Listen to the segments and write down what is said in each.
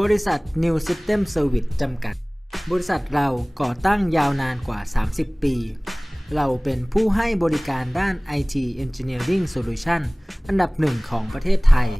บริษัท New System Service จำกัด บริษัทเราก่อตั้งยาวนานกว่า 30 ปี เราเป็นผู้ให้บริการด้าน IT Engineering Solution อันดับหนึ่งของประเทศไทย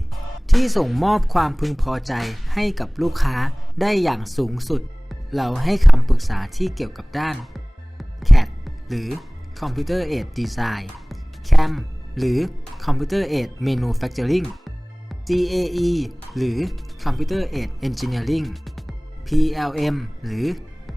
ที่ส่งมอบความพึงพอใจให้กับลูกค้าได้อย่างสูงสุด เราให้คำปรึกษาที่เกี่ยวกับด้าน CAD หรือ Computer Aided Design CAM หรือ Computer Aided Manufacturing CAE หรือ Computer Aided Engineering PLM หรือ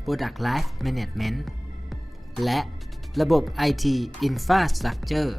Product Life Management และระบบ IT Infrastructure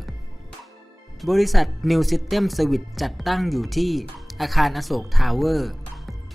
บริษัท New System Service จัดตั้งอยู่ที่อาคารอโศกทาวเวอร์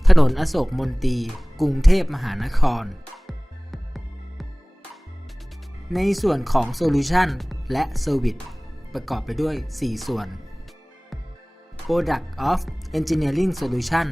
ถนนอโศกมนตรี กรุงเทพมหานคร ในส่วนของ Solution และ Service ประกอบไปด้วย 4 ส่วน Product of Engineering Solution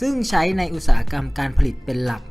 ซึ่งใช้ในอุตสาหกรรมการผลิตเป็นหลัก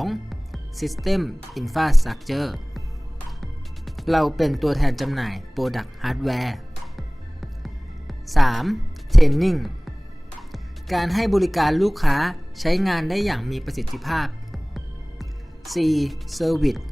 2. System Infrastructure เราเป็นตัวแทนจำหน่าย Product Hardware 3. Training การให้บริการลูกค้าใช้งานได้อย่างมีประสิทธิภาพ 4. Service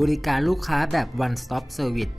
บริการลูกค้าแบบ One Stop Service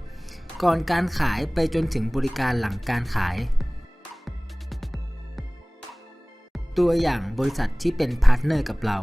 ก่อนการขายไปจนถึงบริการหลังการขาย ตัวอย่างบริษัทที่เป็นพาร์ทเนอร์กับเรา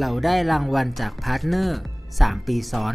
เราได้รางวัลจากพาร์ทเนอร์ 3 ปีซ้อน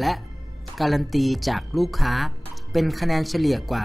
และการันตีจากลูกค้าเป็นคะแนนเฉลี่ยกว่า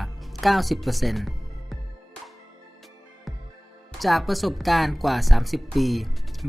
90%จากประสบการณ์กว่า 30 ปี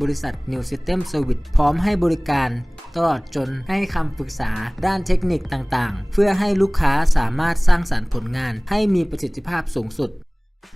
บริษัท New System Service พร้อมให้บริการ ตลอดจนให้คำปรึกษาด้านเทคนิคต่างๆ เพื่อให้ลูกค้าสามารถสร้างสรรค์ผลงานให้มีประสิทธิภาพสูงสุด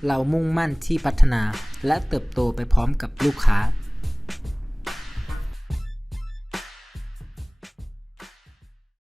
เรามุ่งมั่นที่พัฒนาและเติบโตไปพร้อมกับลูกค้า